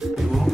그리고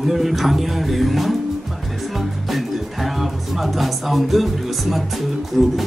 오늘 강의할 내용은 스마트 밴드, 다양하고 스마트한 사운드 그리고 스마트 그루브.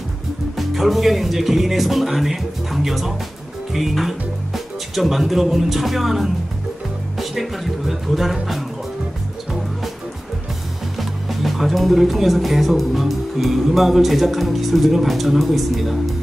결국에는 이제 개인의 손 안에 담겨서 개인이 직접 만들어보는 참여하는 시대까지 도달, 도달했다는 것. 그렇죠? 이 과정들을 통해서 계속 음악, 그 음악을 제작하는 기술들은 발전하고 있습니다.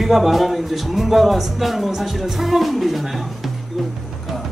어, 우리가 말하는 이제 전문가가 쓴다는 건 사실은 상업물이잖아요. 이걸 그러니까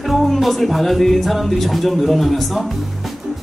새로운 것을 받아들인 사람들이 점점 늘어나면서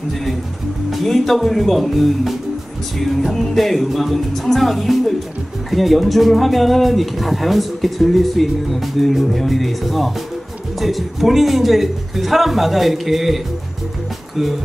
이제 DAW가 없는 지금 현대 음악은 좀 상상하기 힘들죠. 그냥 연주를 하면은 이렇게 다 자연스럽게 들릴 수 있는 음들로 배열이 돼 있어서 이제 본인이 이제 그 사람마다 이렇게 그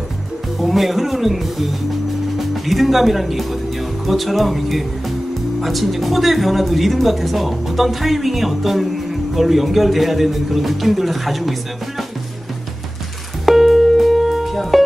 몸에 흐르는 그 리듬감이라는 게 있거든요. 그것처럼 이게 마치 이제 코드의 변화도 리듬 같아서 어떤 타이밍에 어떤 걸로 연결돼야 되는 그런 느낌들을 다 가지고 있어요. 훈련이 피아노.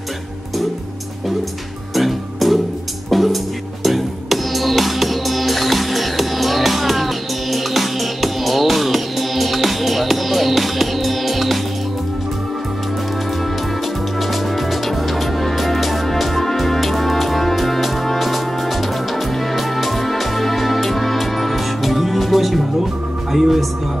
이것이 바로 iOS가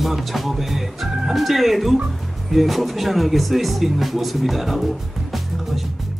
음악 작업에 지금 현재에도 굉장히 프로페셔널하게 쓰일 수 있는 모습이다라고 돼요.